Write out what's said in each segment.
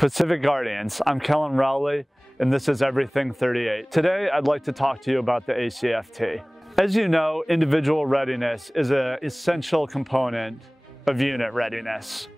Pacific Guardians, I'm Kellen Rowley, and this is Everything 38. Today, I'd like to talk to you about the ACFT. As you know, individual readiness is an essential component of unit readiness.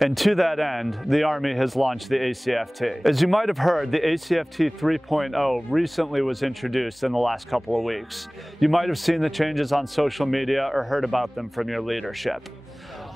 And to that end, the Army has launched the ACFT. As you might have heard, the ACFT 3.0 recently was introduced in the last couple of weeks. You might have seen the changes on social media or heard about them from your leadership.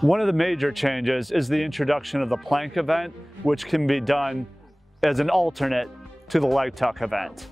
One of the major changes is the introduction of the plank event, which can be done as an alternate to the leg tuck event.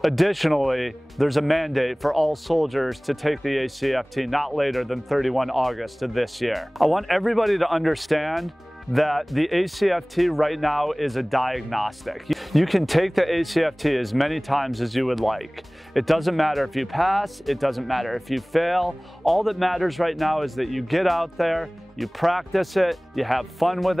Additionally, there's a mandate for all soldiers to take the ACFT not later than 31 August of this year. I want everybody to understand that the ACFT right now is a diagnostic. You can take the ACFT as many times as you would like. It doesn't matter if you pass, it doesn't matter if you fail. All that matters right now is that you get out there, you practice it, you have fun with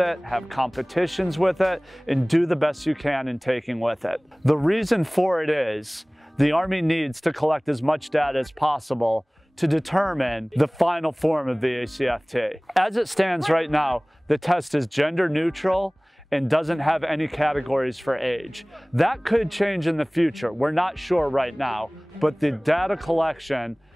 it, have competitions with it, and do the best you can in taking with it. The reason for it is the Army needs to collect as much data as possible to determine the final form of the ACFT. As it stands right now, the test is gender neutral and doesn't have any categories for age. That could change in the future. We're not sure right now, but the data collection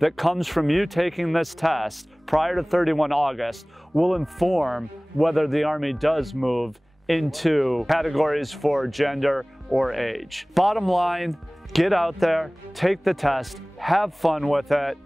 that comes from you taking this test prior to 31 August will inform whether the Army does move into categories for gender or age. Bottom line, get out there, take the test, have fun with it,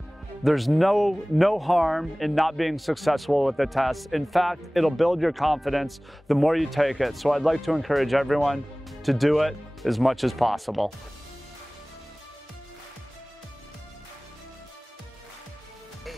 there's no, no harm in not being successful with the test. In fact, it'll build your confidence the more you take it. So I'd like to encourage everyone to do it as much as possible.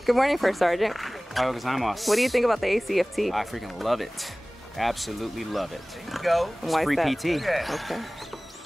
Good morning, First Sergeant. Ohio gozaimasu. What do you think about the ACFT? I freaking love it. Absolutely love it. There you go. And why is Free that? PT. Okay.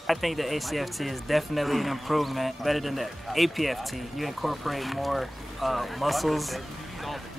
I think the ACFT is definitely an improvement, better than the APFT. You incorporate more uh, muscles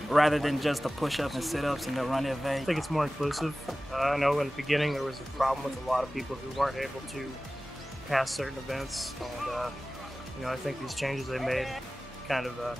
rather than just the push-up and sit-ups and the running run I think it's more inclusive. Uh, I know in the beginning there was a problem with a lot of people who weren't able to pass certain events, and uh, you know I think these changes they made kind of uh,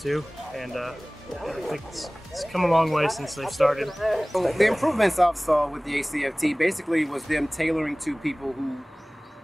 too, and uh, I think it's, it's come a long way since they've started. The improvements I saw with the ACFT basically was them tailoring to people who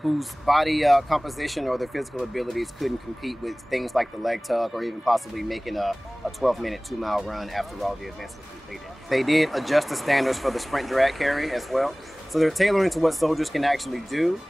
whose body uh, composition or their physical abilities couldn't compete with things like the leg tuck or even possibly making a, a 12 minute two mile run after all the events were completed. They did adjust the standards for the sprint drag carry as well. So they're tailoring to what soldiers can actually do.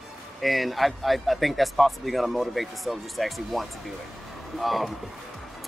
And I, I, I think that's possibly going to motivate the soldiers to actually want to do it. Um,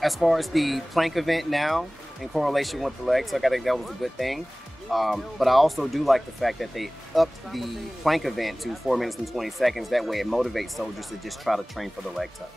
as far as the plank event now, in correlation with the leg tuck, I think that was a good thing. Um, but I also do like the fact that they upped the plank event to four minutes and 20 seconds. That way, it motivates soldiers to just try to train for the leg tuck.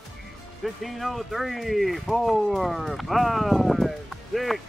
1503, four, five, six.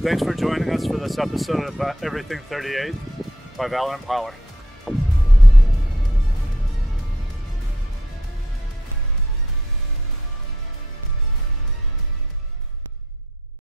Thanks for joining us for this episode of uh, Everything 38 by Valor and Power.